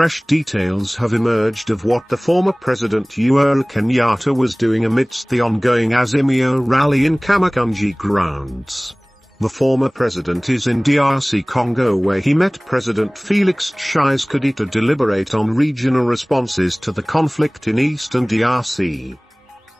fresh details have emerged of what the former President Uhuru Kenyatta was doing amidst the ongoing Azimio rally in Kamukunji grounds. The former president is in DRC Congo where he met President Felix Tshisekedi to deliberate on regional responses to the conflict in eastern DRC.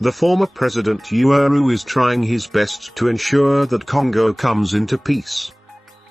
The former President Uhuru is trying his best to ensure that Congo comes into peace.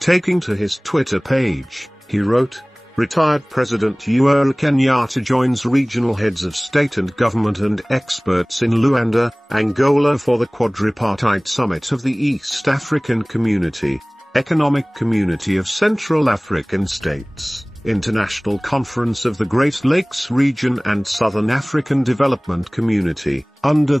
Taking to his Twitter page, he wrote, Retired President Uhuru Kenyatta joins regional heads of state and government and experts in Luanda, Angola for the quadripartite summit of the East African Community, Economic Community of Central African States, International Conference of the Great Lakes Region and Southern African Development Community, under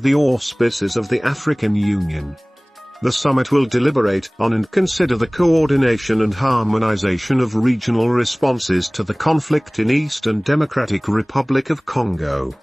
the auspices of the African Union. The summit will deliberate on and consider the coordination and harmonization of regional responses to the conflict in Eastern Democratic Republic of Congo.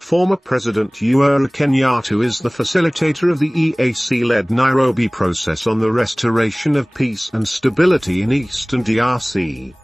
Former President Uhuru Kenyatta is the facilitator of the EAC-led Nairobi process on the restoration of peace and stability in Eastern DRC.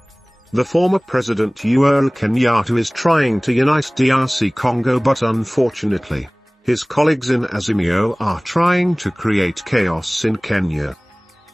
The former President Uhuru Kenyatta is trying to unite DRC Congo but unfortunately, his colleagues in Azimio are trying to create chaos in Kenya.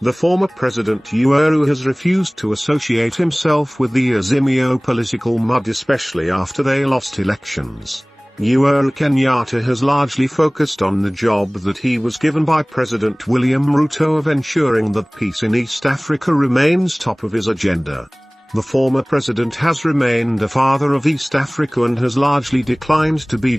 The former President Uhuru has refused to associate himself with the Azimio political mud especially after they lost elections. Uhuru Kenyatta has largely focused on the job that he was given by President William Ruto of ensuring that peace in East Africa remains top of his agenda. The former president has remained a father of East Africa and has largely declined to be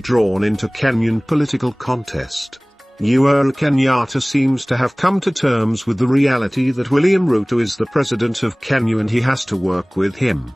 drawn into Kenyan political contest. Uhuru Kenyatta seems to have come to terms with the reality that William Ruto is the president of Kenya and he has to work with him.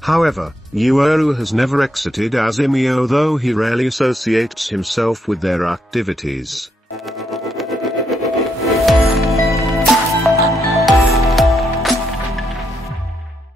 However, Uhuru has never exited Azimio though he rarely associates himself with their activities.